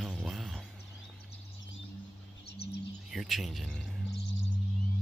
Oh, wow. You're changing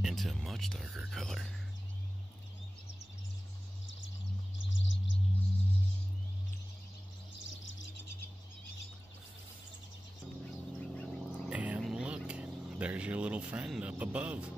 into a much darker color. And look, there's your little friend up above.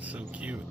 So cute.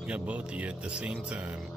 You got both of you at the same time.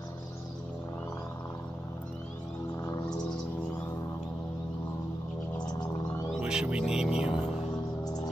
Should we name you?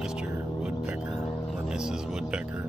Mr. Woodpecker or Mrs. Woodpecker?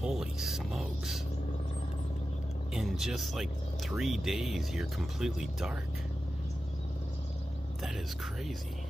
Holy smokes. In just like three days, you're completely dark. That is crazy.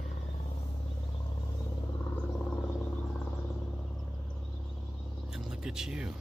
And look at you.